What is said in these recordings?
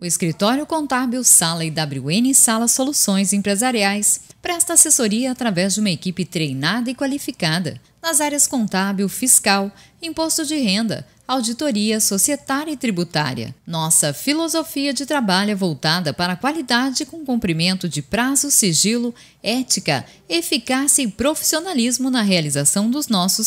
O escritório contábil Sala IWN Sala Soluções Empresariais presta assessoria através de uma equipe treinada e qualificada nas áreas contábil, fiscal, imposto de renda, auditoria societária e tributária. Nossa filosofia de trabalho é voltada para a qualidade com cumprimento de prazo, sigilo, ética, eficácia e profissionalismo na realização dos nossos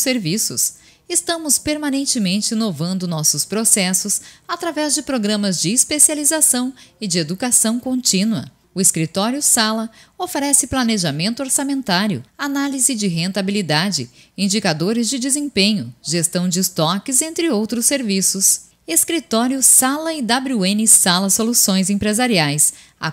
serviços. Estamos permanentemente inovando nossos processos através de programas de especialização e de educação contínua. O escritório Sala oferece planejamento orçamentário, análise de rentabilidade, indicadores de desempenho, gestão de estoques, entre outros serviços. Escritório Sala e WN Sala Soluções Empresariais, a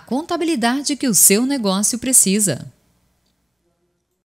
contabilidade que o seu negócio precisa.